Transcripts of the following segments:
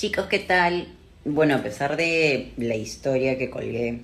Chicos, ¿qué tal? Bueno, a pesar de la historia que colgué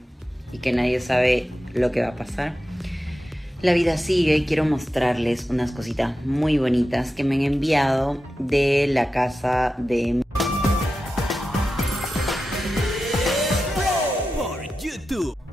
y que nadie sabe lo que va a pasar, la vida sigue y quiero mostrarles unas cositas muy bonitas que me han enviado de la casa de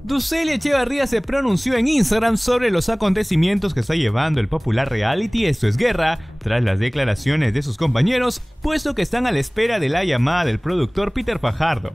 Ducelia Echevarría se pronunció en Instagram sobre los acontecimientos que está llevando el popular reality Esto es Guerra, tras las declaraciones de sus compañeros, puesto que están a la espera de la llamada del productor Peter Fajardo.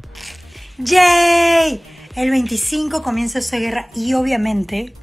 ¡Yay! El 25 comienza esa guerra y obviamente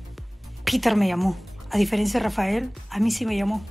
Peter me llamó. A diferencia de Rafael, a mí sí me llamó.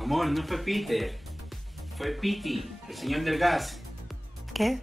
Amor, no fue Peter, fue Piti, el señor del gas. ¿Qué?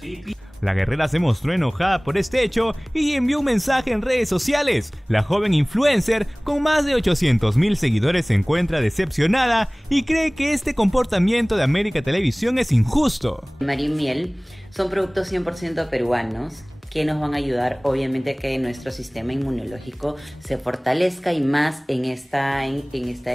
Sí, Piti. La guerrera se mostró enojada por este hecho y envió un mensaje en redes sociales. La joven influencer, con más de 800 mil seguidores, se encuentra decepcionada y cree que este comportamiento de América Televisión es injusto. Marín Miel son productos 100% peruanos que nos van a ayudar obviamente a que nuestro sistema inmunológico se fortalezca y más en esta, en esta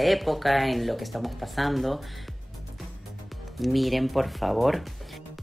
época, en lo que estamos pasando. Miren por favor.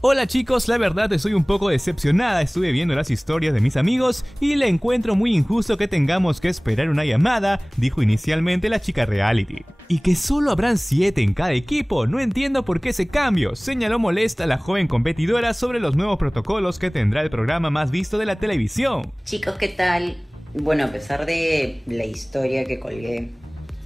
Hola chicos, la verdad estoy un poco decepcionada, estuve viendo las historias de mis amigos y le encuentro muy injusto que tengamos que esperar una llamada, dijo inicialmente la chica reality. Y que solo habrán 7 en cada equipo, no entiendo por qué ese cambio, señaló molesta la joven competidora sobre los nuevos protocolos que tendrá el programa más visto de la televisión. Chicos, ¿qué tal? Bueno, a pesar de la historia que colgué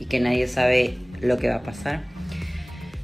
y que nadie sabe lo que va a pasar,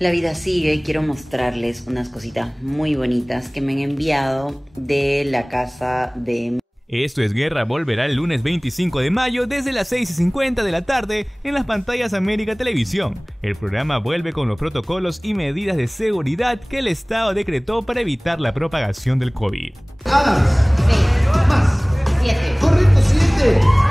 la vida sigue y quiero mostrarles unas cositas muy bonitas que me han enviado de la casa de... Esto es Guerra volverá el lunes 25 de mayo desde las 6 y 50 de la tarde en las pantallas América Televisión. El programa vuelve con los protocolos y medidas de seguridad que el Estado decretó para evitar la propagación del COVID. Adams. Sí. Más. Siete. Correcto,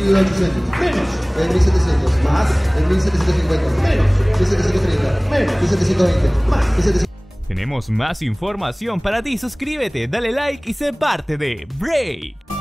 1800. Menos. En 1700. Más. En 1750. Menos. 1730. Menos. 1720. Más. 1750. Tenemos más información para ti, suscríbete, dale like y sé parte de Break.